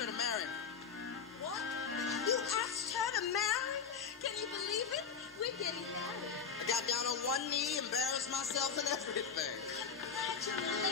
her to marry me. What? You asked her to marry? Can you believe it? We're getting married. I got down on one knee, embarrassed myself and everything. Congratulations.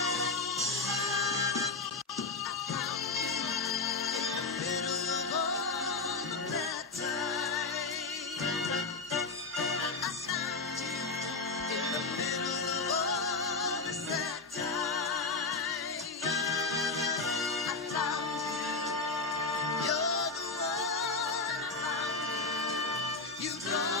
you drive.